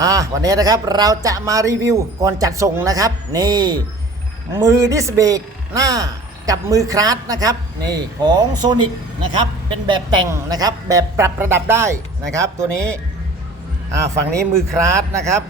อ่าวันนี้นะครับเราจะมารีวิวก่อนจัดส่งนะครับ นี่ มือดิสเบรกหน้ากับมือคลาสนะครับนี่ของโซนิกนะครับเป็นแบบแต่งนะครับ แบบปรับระดับได้นะครับ ตัวนี้อ่าฝั่งนี้มือคลาสนะครับ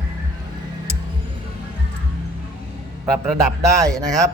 ปรับระดับได้นะครับ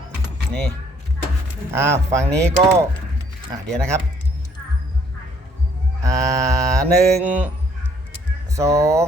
นี่อ่าฝั่งนี้ก็อ่าเดี๋ยวนะครับอ่าหนึ่งสอง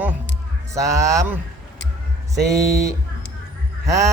สามสี่ห้า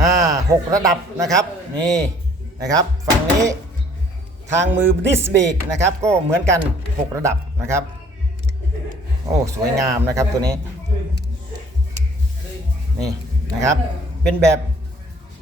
อ่าหกระดับนะครับนี่นะครับฝั่งนี้ทางมือดิสเบรกนะครับก็เหมือนกัน 6 ระดับนะครับ โอ้สวยงามนะครับตัวนี้นี่นะครับเป็นแบบ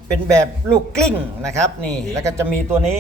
เป็นแบบลูกกลิ้งนะครับนี่แล้วก็จะมีตัวนี้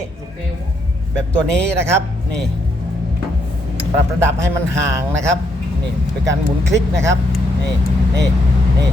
แบบตัวนี้นะครับนี่ปรับระดับให้มันห่างนะครับ นี่เป็นการหมุนคลิกนะครับนี่นี่นี่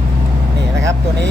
นี่นะครับตัวนี้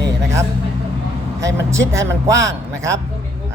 นี่นะครับ ให้มันชิดให้มันกว้างนะครับ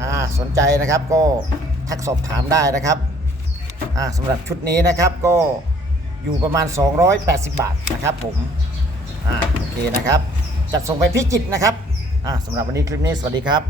อ่าสนใจนะครับก็ทักสอบถามได้นะครับอ่าสำหรับชุดนี้นะครับก็อยู่ประมาณ 280 บาทนะครับผมอ่าโอเคนะครับ จัดส่งไปพิจิตนะครับอ่าสำหรับวันนี้คลิปนี้สวัสดีครับ